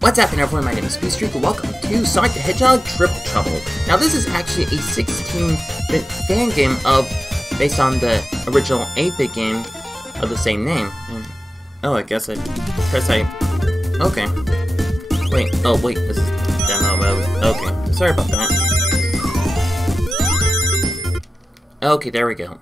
What's happening everyone, my name is Speedstreak and welcome to Sonic the Hedgehog Triple Trouble. Now this is actually a 16-bit fan game of, based on the original 8-bit game of the same name. Oh, I guess I press I... Okay. Wait, oh wait, this is demo mode. Okay, sorry about that. Okay, there we go.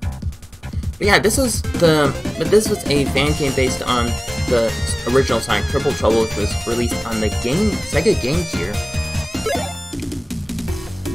But yeah, this was the, but this was a fan game based on the original Sonic Triple Trouble, which was released on the game Sega Game Gear.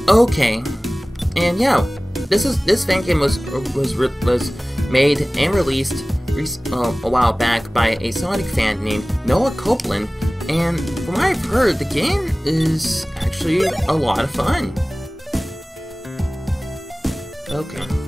Okay, and yeah, this is this fan game was was was made and released uh, a while back by a Sonic fan named Noah Copeland, and from what I've heard, the game is actually a lot of fun. Okay.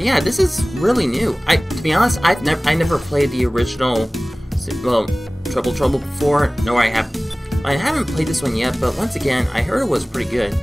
Yeah, this is really new. I, to be honest, I've never, I never played the original, well, Trouble Trouble before. No, I have, I haven't played this one yet. But once again, I heard it was pretty good.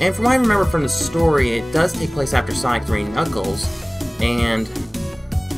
And from what I remember from the story, it does take place after Sonic 3 Knuckles, and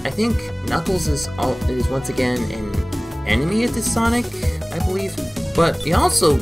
I think Knuckles is all, is once again an enemy of the Sonic, I believe. But you also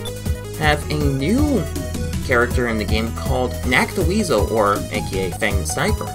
have a new character in the game called Nack the Weasel, or aka Fang the Sniper.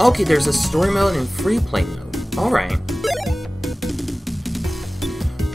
Okay, there's a story mode and free play mode. Alright.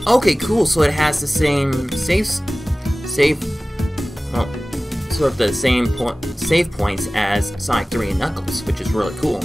Okay, cool, so it has the same save... save... well, sort of the same point, save points as Sonic 3 and Knuckles, which is really cool.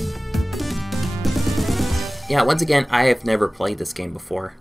Yeah, once again, I have never played this game before.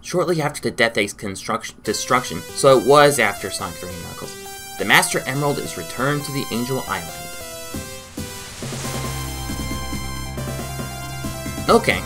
Shortly after the Death Eggs destruction, so it was after Sonic 3 and Knuckles, the Master Emerald is returned to the Angel Island. Okay.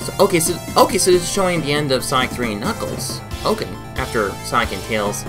So, okay, so okay, so this is showing the end of Sonic 3 and Knuckles. Okay, after Sonic and Tails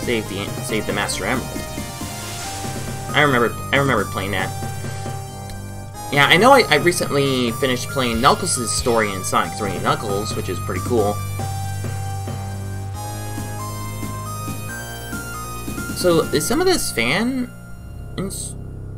save the save the Master Emerald. I remember I remember playing that. Yeah, I know I, I recently finished playing Knuckles' story in Sonic 3 and Knuckles, which is pretty cool. So, is some of this fan...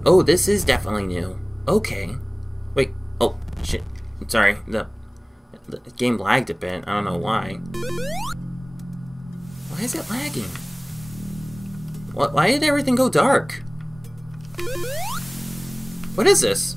Oh, this is definitely new. Okay. Wait. Oh, shit. Sorry. The, the game lagged a bit. I don't know why. Why is it lagging? What, why did everything go dark? What is this?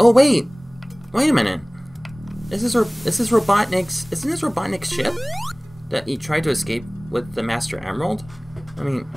Oh, wait. Wait a minute. This is, this is Robotnik's... Isn't this Robotnik's ship? That he tried to escape with the Master Emerald? I mean...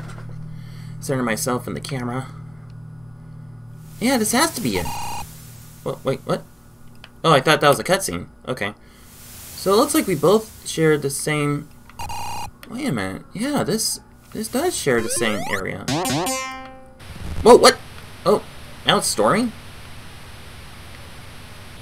Center myself in the camera. Yeah, this has to be it. What, wait, what? Oh, I thought that was a cutscene. Okay. So it looks like we both share the same... Wait a minute. Yeah, this this does share the same area. Whoa, what? Oh, now it's story?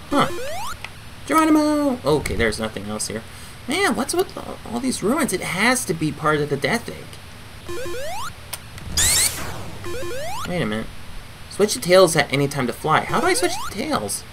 Huh. Geronimo! Okay, there's nothing else here. Man, what's with all these ruins? It has to be part of the Death Egg. Wait a minute. Switch to tails at any time to fly. How do I switch to tails?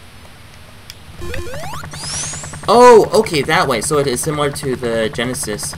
Oh, okay, that way. So it is similar to the Genesis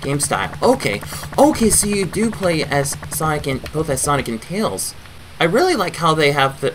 game style. Okay. Okay, so you do play as Sonic and both as Sonic and Tails. I really like how they have the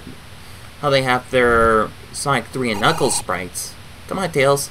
how they have their Sonic 3 and Knuckles sprites. Come on, Tails.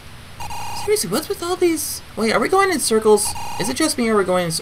Seriously, what's with all these? Wait, are we going in circles? Is it just me or are we going in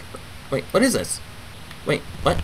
Wait, what is this? Wait, what?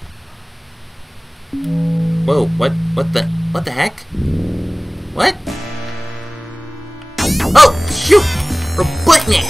Whoa, what, what the, what the heck? What? Oh, shoot! Robotnik!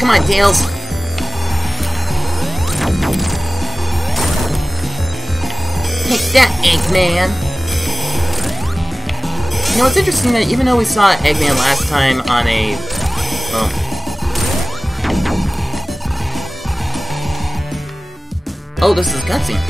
Come on, Tails! Take that, Eggman! You know, it's interesting that even though we saw Eggman last time on a... Well... Oh, this is a cutscene.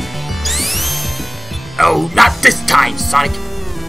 Oh, not this time, Sonic!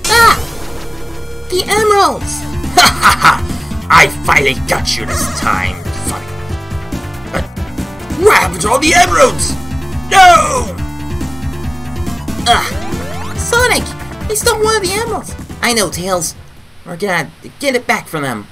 Ah! The emeralds! Ha ha ha! I finally got you this time, Sonic. But what happened to all the emeralds? No! Ugh! Sonic! He stole one of the emeralds! I know, Tails. We're gonna get it back from them.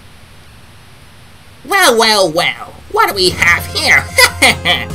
Well, well, well. What do we have here?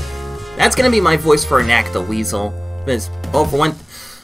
That's gonna be my voice for Nack the Weasel. Because, oh, for one...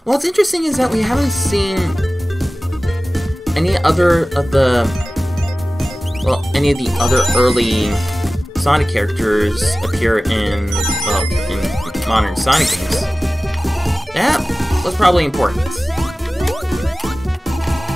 What's interesting is that we haven't seen any other of the... Well, any of the other early Sonic characters appear in, well, in modern Sonic games. That was probably important.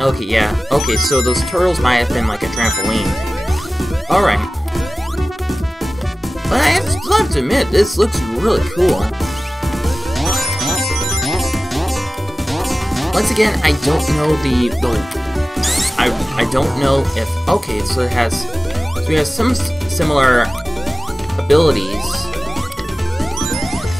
Okay, yeah. Okay, so those turtles might have been like a trampoline. Alright. But I have to admit, this looks really cool. Once again, I don't know the, the I I don't know if okay, so it has so it has some similar abilities.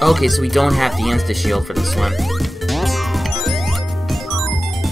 Okay, so we don't have the Insta Shield for this one.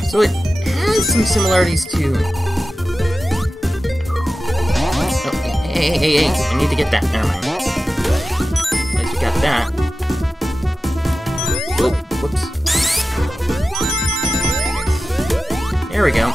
So it has some similarities to... hey, hey, hey, hey, I need to get that. Never mind. At got that. Oh, whoops. There we go.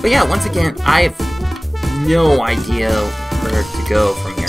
But yeah, once again, I have no idea where to go from here.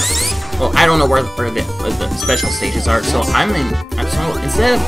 Well, I don't know where, where, the, where the special stages are, so I'm in. I'm so instead of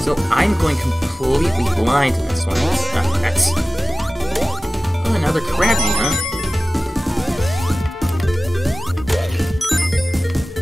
so I'm going completely blind in this one. Uh, that's oh, another Krabby, huh?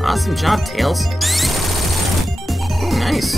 Awesome job, Tails. Ooh, nice.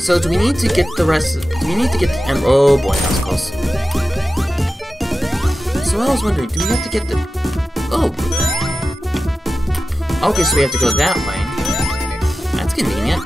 So do we need to get the rest? Do we need to get the? Oh boy, that was close. So I was wondering, do we have to get the... Oh! Okay, so we have to go that way. That's convenient.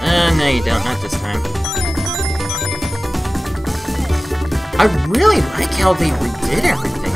Uh, no you don't, not this I really like how they redid everything.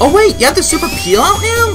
Oh wait, you have the super peel out now?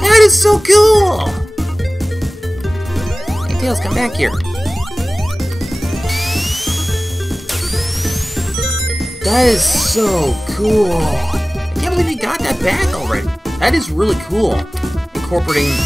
That is so cool! Hey Tails, come back here. That is so cool. I can't believe you got that back already. That is really cool. Incorporating...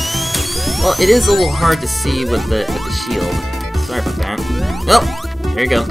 Well, it is a little hard to see with the, with the shield. Sorry about that. Oh, there you go.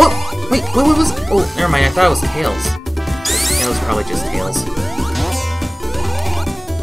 Oh, wait, what, what was... Oh, never mind, I thought it was Tails. That was probably just Tails.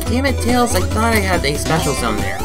Damn it, Tails, I thought I had a special zone there.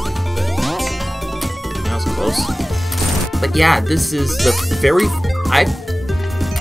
That was close. But yeah, this is the very... I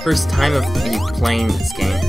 first time of me playing this game.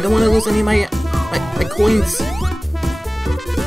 I don't, want to lose any of my, my, my coins.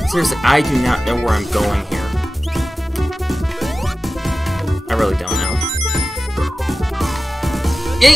Seriously, I do not know where I'm going here. I really don't know. Yay!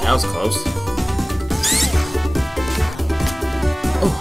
That was close. Oh,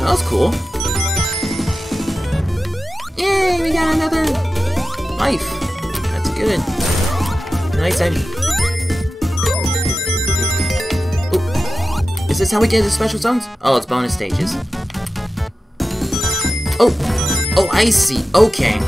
that was cool. Yay, we got another life. That's good. Nice, I... Is this how we get the special zones? Oh, it's bonus stages. Oh! Oh, I see. Okay.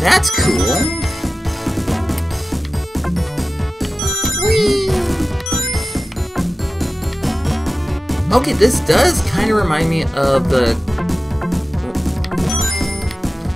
That's cool. Whee! Okay, this does kind of remind me of the...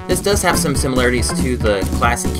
This does have some similarities to the classic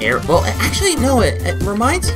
Air... Well, actually, no, it, it reminds...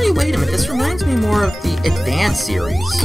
Actually, wait a minute, this reminds me more of the Advance series.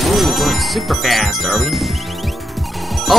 Ooh, going super fast, are we?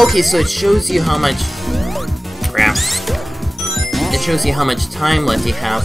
Okay, so it shows you how much... Crap. It shows you how much time left you have.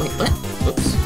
Wait, what? Oops.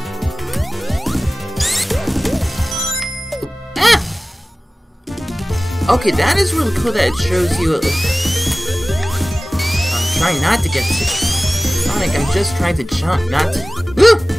Ah! Okay, that is really cool that it shows you... Trying not to get to... Sonic, I'm just trying to jump, not to...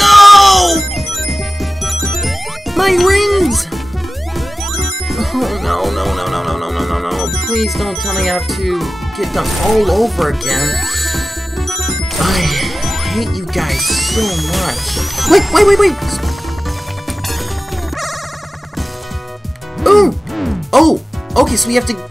No! My rings! Oh no, no, no, no, no, no, no, no, no. Please don't tell me I have to get them all over again. I hate you guys so much. Wait, wait, wait, wait! Ooh! Oh! Okay, so we have to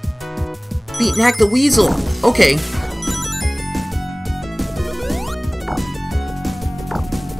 beat Nack the Weasel. Okay.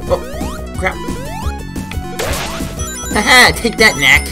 Oh, crap. Haha, take that, Nack.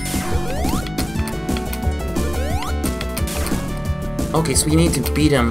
Okay, so we need to beat him.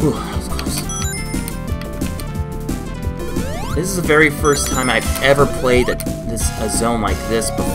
Ooh, that was close. This is the very first time I've ever played a, this a zone like this before.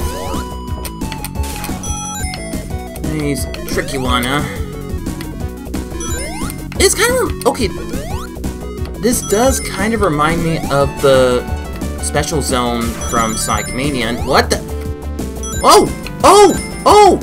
He's tricky one, huh? It's kind of okay. This does kind of remind me of the special zone from Sonic Mania. And what the? Oh! Oh! Oh!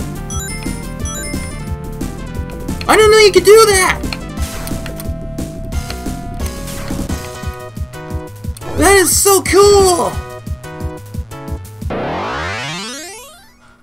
I didn't know you could do that! That is so cool!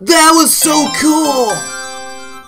That was so cool!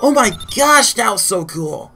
Oh my gosh, that was so cool!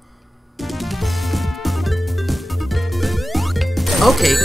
Okay.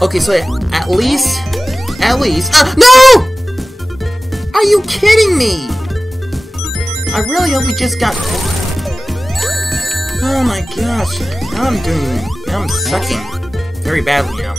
Okay, so at least... At least... Uh, no! Are you kidding me? I really hope we just got... Oh my gosh. Now I'm doing... Now I'm sucking very badly now.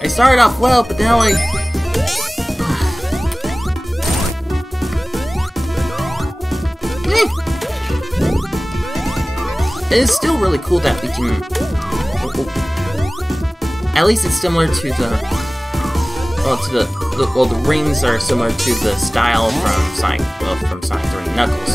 I started off well, but now I... It is still really cool that we can... At least it's similar to the... Well, to the, the... Well, the rings are similar to the style from Sonic... Well, from Sonic 3 Knuckles.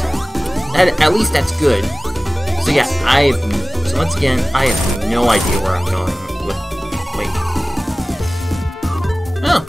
At, at least that's good. So yeah, I... So once again, I have no idea where I'm going with... Wait. Oh!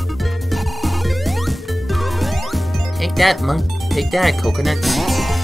Take that, monk. Take that, coconut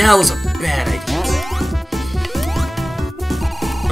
That was a bad idea.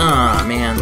Ah, oh, man.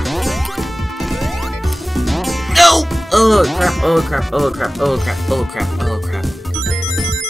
No! Oh crap, oh crap, oh crap, oh crap, oh crap, oh crap.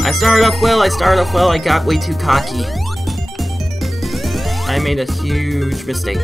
I started off well, I started off well, I got way too cocky. I made a huge mistake.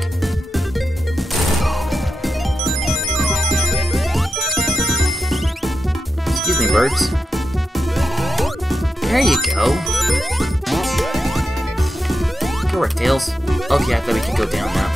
Excuse me, birds. There you go. Tails. Okay, I thought we could go down now.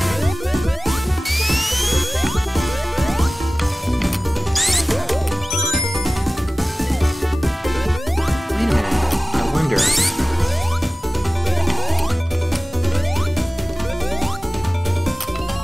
Wait a minute. I wonder.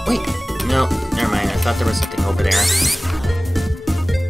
Wait, no, never mind. I thought there was something over there.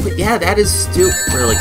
But yeah, that is still really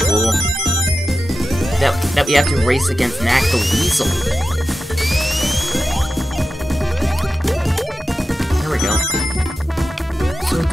cool. That, that we have to race against Nack the Weasel.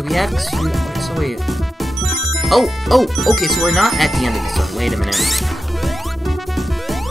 Do to... So wait... Oh, oh, okay, so we're not at the end of the zone. Wait a minute.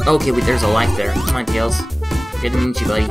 Okay, wait, there's a light there. Come on, Tails. Good to meet you, buddy.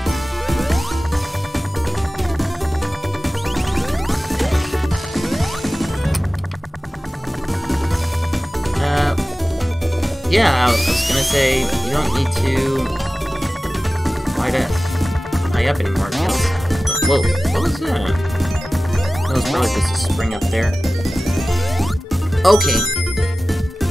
Uh, yeah, I was gonna say, you don't need to light it I up anymore, Tails. Whoa, what was that? That was probably just a spring up there. Okay.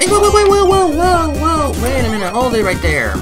Hey, whoa, whoa, whoa, whoa, whoa, whoa, whoa, wait a minute, hold it right there.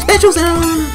Special zone!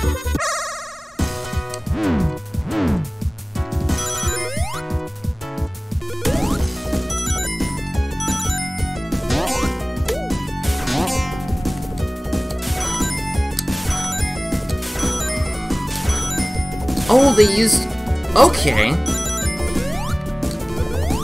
They used... Okay.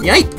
Yipe!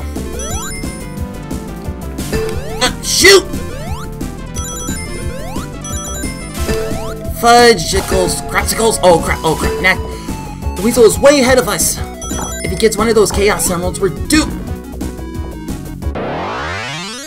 Ah, shoot! Fudgicles, crapsicles, oh crap, oh crap, Nack. The weasel is way ahead of us. If he gets one of those chaos emeralds, we're doomed.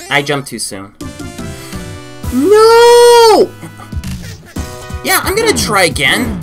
I jumped too soon. No! Yeah, I'm gonna try again.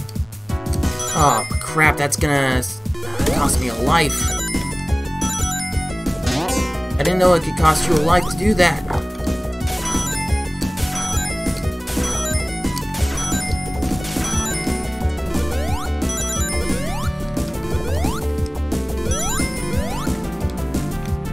Oh, crap, that's gonna cost me a life. I didn't know it could cost you a life to do that.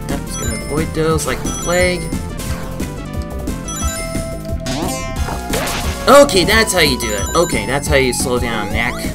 Yep, just gonna avoid those like the plague. Okay, that's how you do it. Okay, that's how you slow down Nack.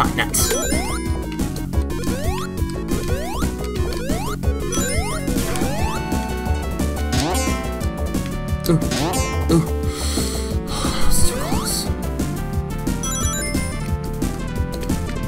Ah, nuts.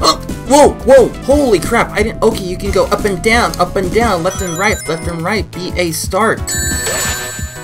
Oh, whoa, whoa, holy crap, I didn't, okay, you can go up and down, up and down, left and right, left and right, be a start.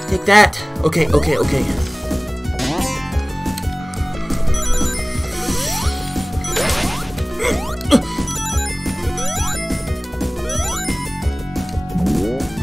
Take that. Okay, okay, okay.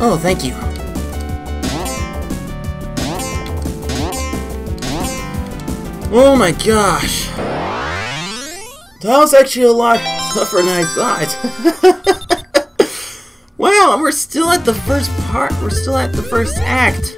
Oh, thank you. Oh my gosh. That was actually a lot tougher than I thought. wow, we're still at the first part. We're still at the first act.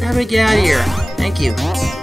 How do we get out of here? Thank you.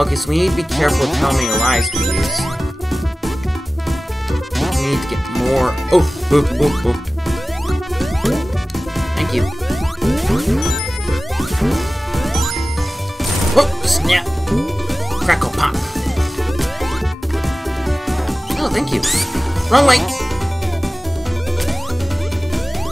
Okay, so we need to be careful with how many lives we use. We need to get more. Oh, oh, oh, oh. Thank you. Oh, snap. Crackle pop. Oh, thank you. Wrong way!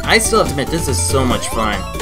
I still have to admit, this is so much fun.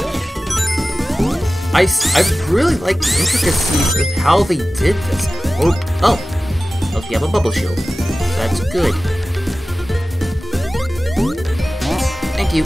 I, I really like the intricacies of how they did this. Oh, oh. Oh, you have a bubble shield. That's good. Thank you.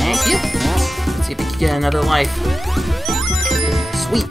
Thank you. Let's see if we can get another life. Sweet.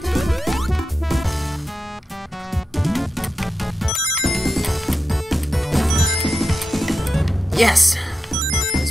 Yes!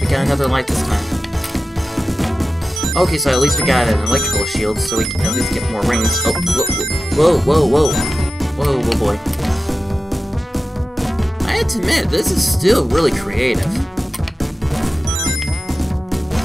We got another light this time. Okay, so at least we got an electrical shield, so we can at least get more rings. Oh, whoa, whoa, whoa, whoa. Whoa, whoa, boy. I have to admit, this is still really creative.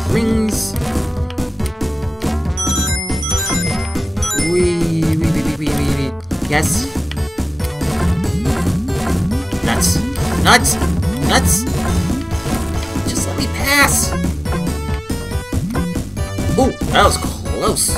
Rings. Wee, wee, wee, wee, wee, wee, wee. Yes. Nuts. Nuts! Nuts! Just let me pass! Ooh, that was close.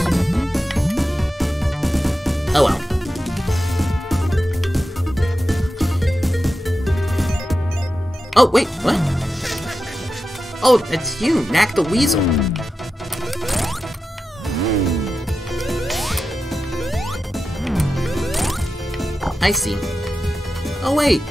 Oh well. Oh, wait, what? Oh, that's you, Nack the Weasel. I see. Oh, wait.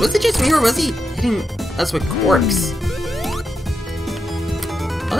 Was it just me, or was he hitting us with quirks?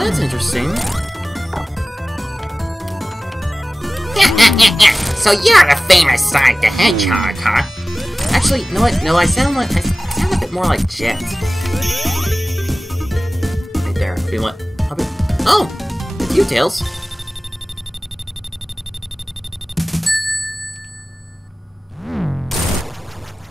That's interesting. so you're the famous Sonic the Hedgehog, huh? Actually, no, what? No, I sound like I sound a bit more like Jet. Right there. How bit- Oh, you, Tails.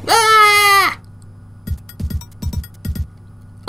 Ah!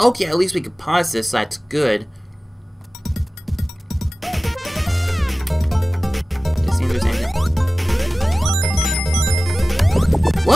Okay, at least we could pause this. That's good.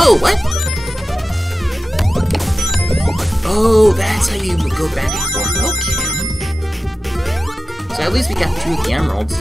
Whoa, what? Oh, that's how you go back and forth. Okay. So at least we got two of the emeralds.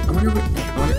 I wonder what. I wonder.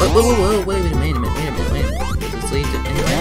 Whoa, whoa, whoa, whoa, wait, wait a minute, wait a minute, wait a minute. Does this lead to anything?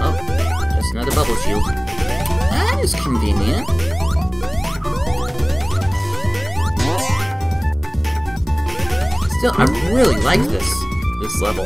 Oh, just another bubble shield. That is convenient. Still, I really like this this level.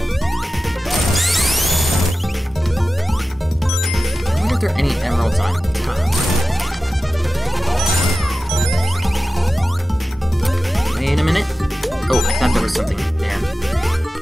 I wonder if there are any emeralds on top. Wait a minute. Oh, I thought there was something there.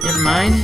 Never mind.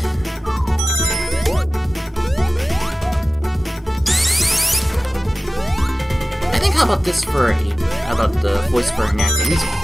I think how about this for a How about the voice for Nack the Weasel? Huh, so...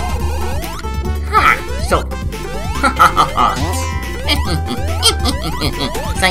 so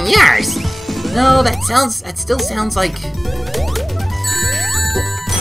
yours! No, that sounds. That still sounds like.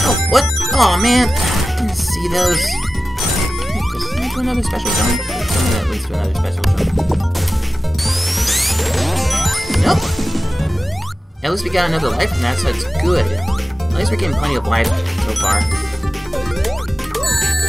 Oh, what? Oh man, I didn't see those. Let me do another special jump. Me at least do another special jump. Nope. At least we got another life from that, so it's good. At least we're getting plenty of life so far.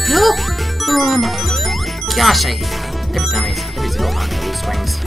Nope. Oh my gosh, I every time I every single time I lose rings.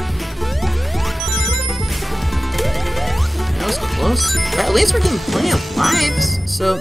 That was close. But at least we're getting plenty of lives. So,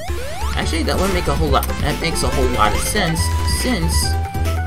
actually, that would make a whole lot. That makes a whole lot of sense since,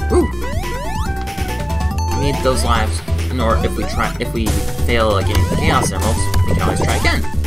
woo, we need those lives. Nor if we try, if we fail at getting the Chaos Emeralds, we can always try again.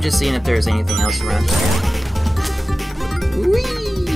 I'm just seeing if there's anything else around here. Whee!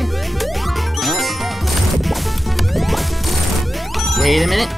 Wait a minute.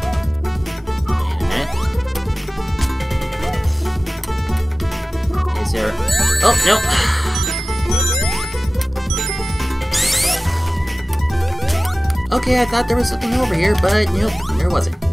Wait a minute. Is there... Oh, no. Okay, I thought there was something over here, but nope, there wasn't.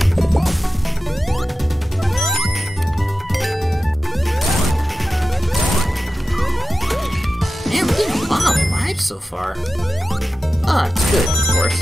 Ah, it's good, of course.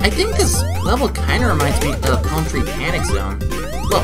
I think this level kind of reminds me of Palm Tree Panic Zone. Well,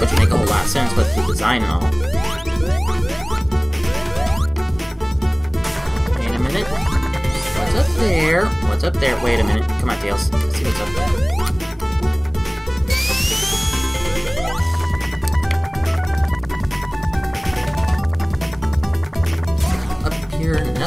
which would make a whole lot of sense with the design and all. Wait a minute. What's up there? What's up there? Wait a minute. Come on, Tails. Let's see what's up there.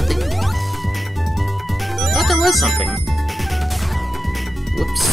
Nothing? I thought there was something. Whoops.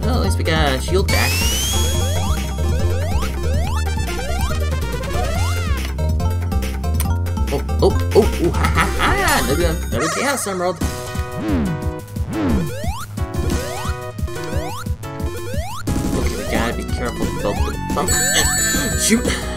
Well, at least we got a shield back. Oh, oh, oh, ooh, ha ha ha! Another, another Chaos Emerald. Okay, we gotta be careful about the bump. Shoot!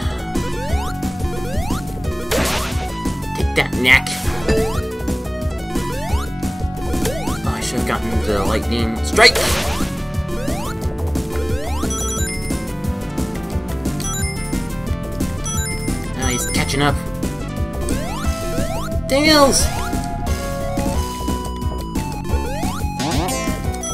Neck! Oh, I should have gotten the lightning strike! Now he's catching up. Tails!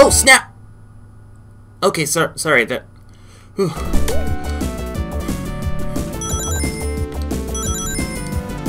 Oh, snap! Okay, so sorry, that... Whew.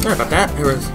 Sorry about that. There was...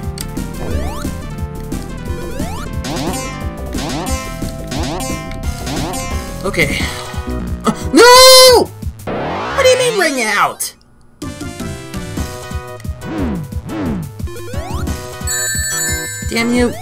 Okay. Uh, no! What do you mean ring out? Damn you.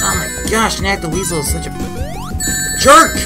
Oh my gosh, Nack the Weasel is such a jerk!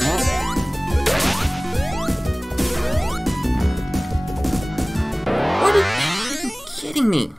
What are you kidding me?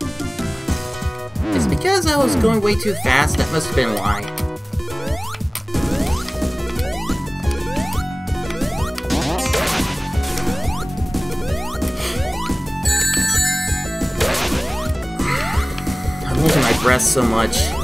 It's because I was going way too fast, that must have been why. I'm holding my breath so much.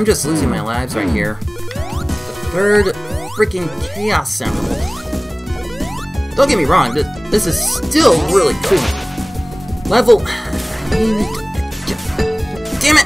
I'm just losing my lives right here. The third freaking Chaos Emerald. Don't get me wrong, this, this is still really cool. Level... Damn it!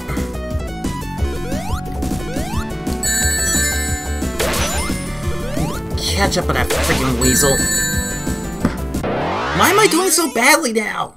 Catch up with that freaking weasel. Why am I doing so badly now?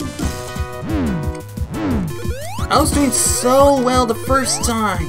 I was doing so well the first time.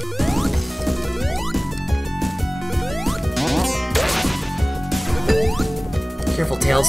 Careful, Tails.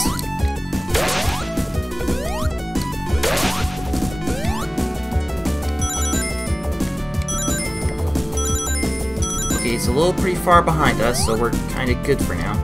Okay, it's a little pretty far behind us, so we're kind of good for now.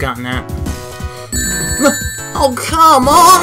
Gotten that. Oh, come on!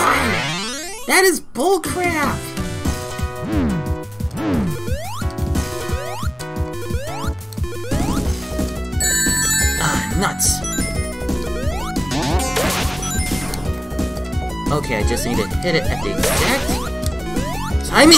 That is bullcrap! Ah, nuts. Okay, I just need to hit it at the exact timing.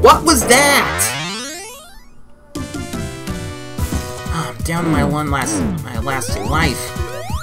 What was that? Down my one last, my last life.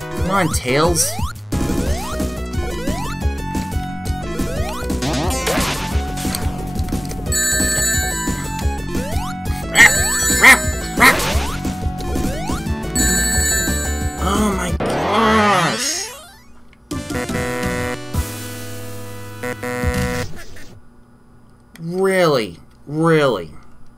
Come on, Tails.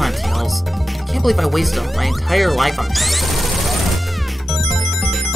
On, Tails. I can't believe I wasted my entire life on this.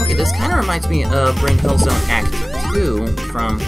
Okay, this kind of reminds me of Green Hill Zone Act 2 from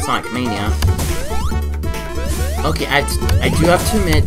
Sonic Mania. Okay, I, I do have to admit,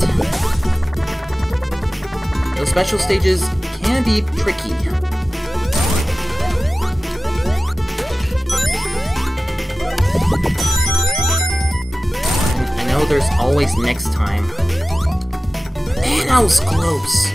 those special stages can be tricky. I know there's always next time. I was close.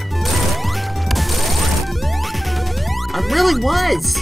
I really was!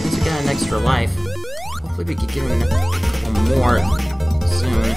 Since we got an extra life, hopefully we can get in a couple more soon.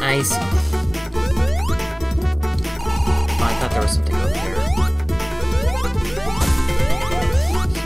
Nice.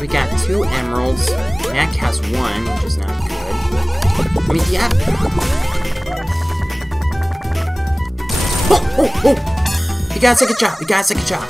We got two emeralds. Nack has one, which is not good. I mean, yeah. Oh, oh, oh! You got a second shot. You got a second shot.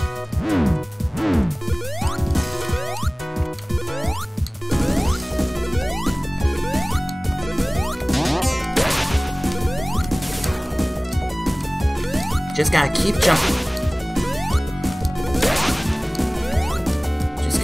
Just gotta keep jumping.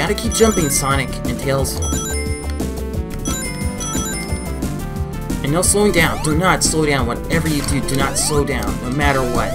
Gotta keep jumping, Sonic and Tails. And no slowing down. Do not slow down. Whatever you do, do not slow down, no matter what.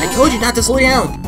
I told you not to slow down!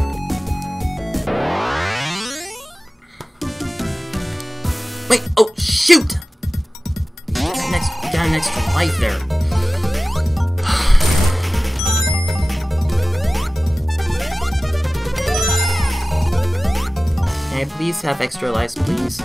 Have extra lives, please?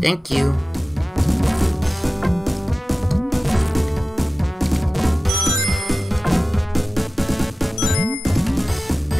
Thank you.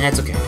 That's okay.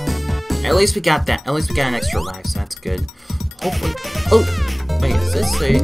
At least we got that. At least we got an extra life, so that's good. Hopefully. Oh! Wait, is this a.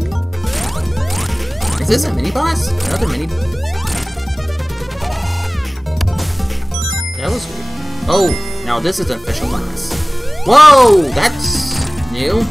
Is this a mini boss? Another mini. That was weird. Oh! Now this is an official boss. Whoa! That's new.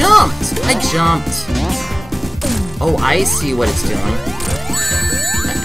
Jumped! I jumped! Oh, I see what it's doing.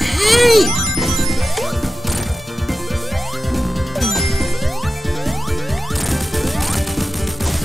Hey!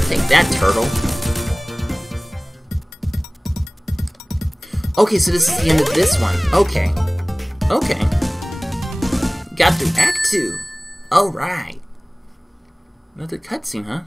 Take that, turtle. Okay, so this is the end of this one. Okay. Okay. Got through Act 2. Alright. Another cutscene, huh?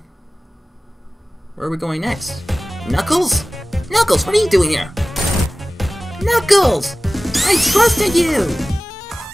Where are we going next? Knuckles? Knuckles, what are you doing here? Knuckles! I trusted you!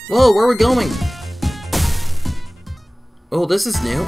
Whoa, where are we going? Oh, this is new.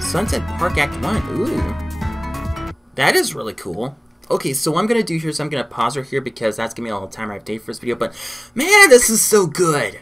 Sunset Park Act 1. Ooh. That is really cool. Okay, so what I'm going to do here is I'm going to pause right here because that's going to be all the time I have to for this video. But, man, this is so good.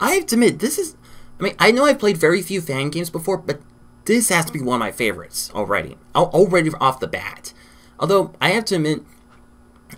I have to admit, this is... I mean, I know I've played very few fan games before, but this has to be one of my favorites already. Already off the bat. Although, I have to admit,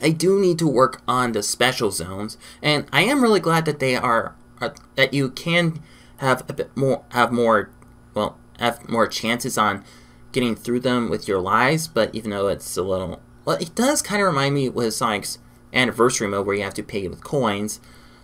I do need to work on the special zones, and I am really glad that they are, are that you can have a bit more, have more, well, have more chances on getting through them with your lives. But even though it's a little, well, it does kind of remind me with Sonic's Anniversary mode where you have to pay with coins.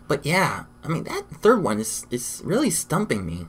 But yeah, I mean that third one is is really stumping me.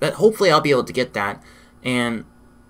But hopefully I'll be able to get that, and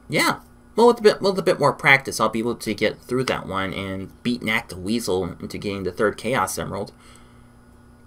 yeah, well, with a bit, with a bit more practice, I'll be able to get through that one and beat Nack the Weasel into getting the third Chaos Emerald.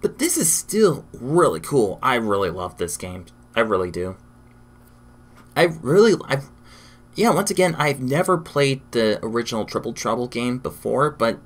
But this is still really cool. I really love this game. I really do. I really, I've, yeah, once again, I've never played the original Triple Trouble game before, but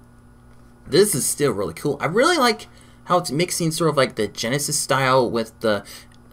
this is still really cool. I really like how it's mixing sort of like the Genesis style with the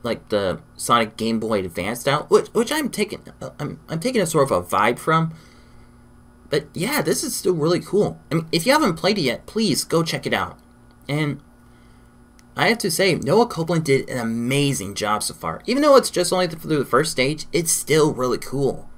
like the Sonic Game Boy Advance style, which which I'm taking I'm I'm taking a sort of a vibe from. But yeah, this is still really cool. I mean, if you haven't played it yet, please go check it out. And I have to say, Noah Copeland did an amazing job so far. Even though it's just only through the first stage, it's still really cool.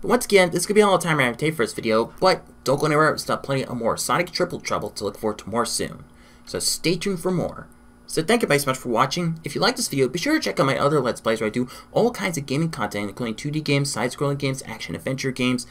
But once again, this could be all the time I have to take for this video, but don't go anywhere, stop plenty of more Sonic Triple Trouble to look forward to more soon. So stay tuned for more. So thank you guys so much for watching. If you like this video, be sure to check out my other Let's Plays where I do all kinds of gaming content, including 2D games, side-scrolling games, action-adventure games,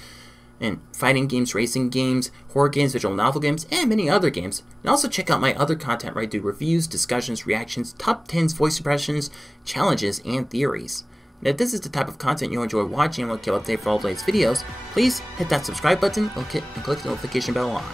and fighting games, racing games, horror games, visual novel games, and many other games. And also check out my other content where I do reviews, discussions, reactions, top 10s, voice impressions, challenges, and theories. And if this is the type of content you enjoy watching and want to keep updated for all latest videos, please hit that subscribe button and click the notification bell on.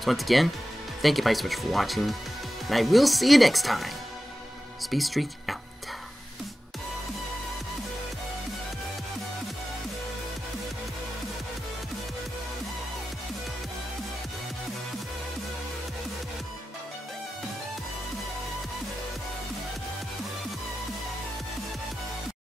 So once again, thank you guys so much for watching, and I will see you next time. Speedstreak out.